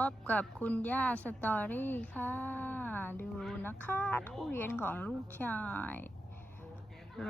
พบกับคุณย่าสตอรี่ค่ะ ดูนะคะทุเรียนของลูกชาย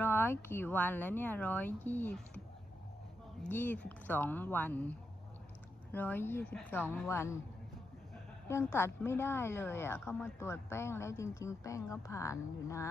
ร้อยกี่วันแล้วเนี่ยร้อยยี่สิบยี่สิบสองวันร้อยยี่สิบสองวัน ยังตัดไม่ได้เลยอะ เขามาตรวจแป้งแล้วจริง ๆ แป้งก็ผ่านอยู่นะ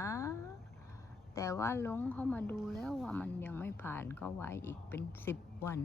แต่ว่าลงเข้ามาดูแล้วว่ามันยังไม่ผ่านก็ไว้อีกเป็นสิบวัน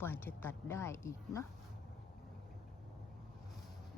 กว่าจะตัดได้อีกเนาะ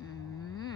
อืม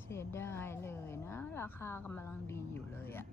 เสียดายเลยนะ ราคากำลังดีอยู่เลยอะ่ะ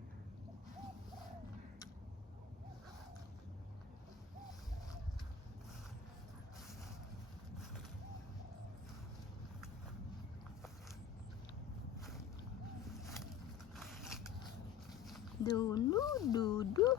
ดูนูดูดู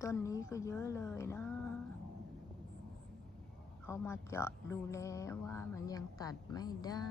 ต้นนี้ก็เยอะเลยนะ เขามาเจาะดูแล้วว่ามันยังตัดไม่ได้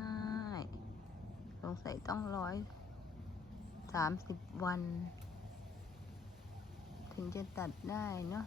สงสัยต้องร้อยสามสิบวัน ถึงจะตัดได้เนาะ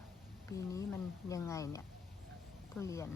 ปีนี้มันยังไงเนี่ยทุเรียน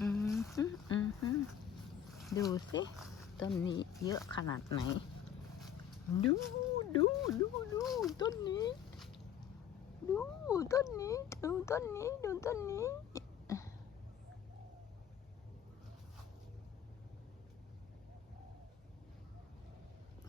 ดูสิต้นนี้เยอะขนาดไหน ดูดูดูดูต้นนี้ ดูต้นนี้ ดูต้นนี้ ดูต้นนี้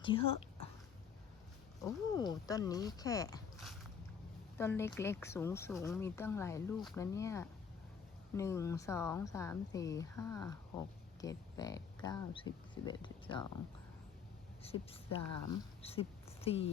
เยอะโอ้ต้นนี้แค่ ต้นเล็กๆ สูงๆ มีตั้งหลายลูกแล้วเนี่ย หนึ่งสองสามสี่ห้าหกเจ็ดแปดเก้าสิบสิบเอ็ดสิบสองสิบสามสิบสี่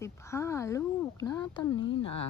สิบห้าลูกนะต้นนี้นะ